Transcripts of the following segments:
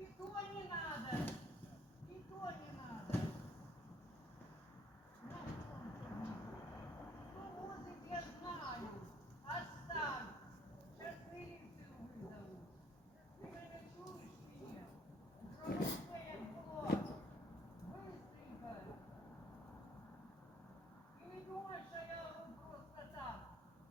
И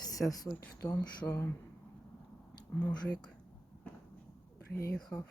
Вся суть в тому, що мужик приїхав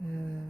е,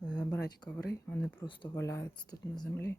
забрати коври, вони просто валяються тут на землі.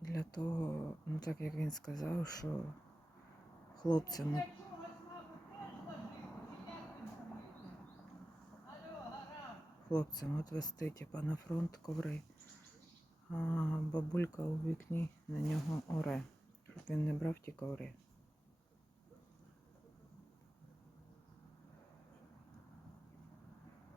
Для того, ну так як він сказав, що хлопцям гаразд. хлопцям отвести типа, на фронт коври. А бабулька у вікні на нього оре, щоб він не брав ті коври.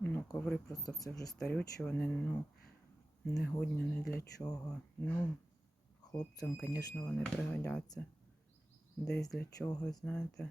Ну, коври просто це вже старючі, вони ну, не годні ні для чого. Ну, хлопцям, звісно, вони пригодяться. Десь для чогось, знаєте.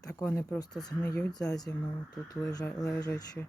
Так вони просто згниють за зиму, тут лежа, лежачи.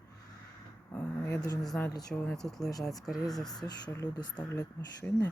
А, Я навіть не знаю, для чого вони тут лежать. Скоріше за все, що люди ставлять машини,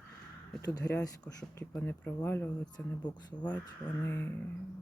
і тут грязько, щоб типу, не провалюватися, не буксувати. Вони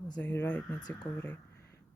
заїжджають на ці коври.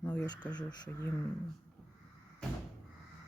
Ну, я ж кажу, що їм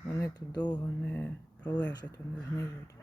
вони тут довго не пролежать, вони згниють.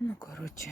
Ну, коротше.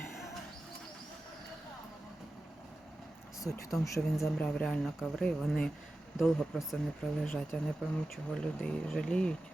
Суть в тому, що він забрав реально коври, вони довго просто не пролежать. Я не пойму, чого люди жаліють.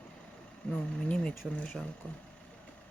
Ну, мені нічого не жалко.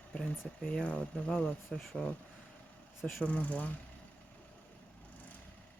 В принципі, я віддавала все, що, все, що могла.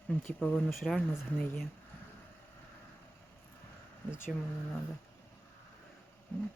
Ну, типу, воно ж реально згниє. Зачем воно треба? Ну,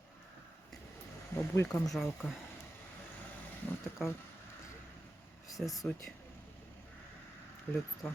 бабулькам жалко. Ось така вся суть людства.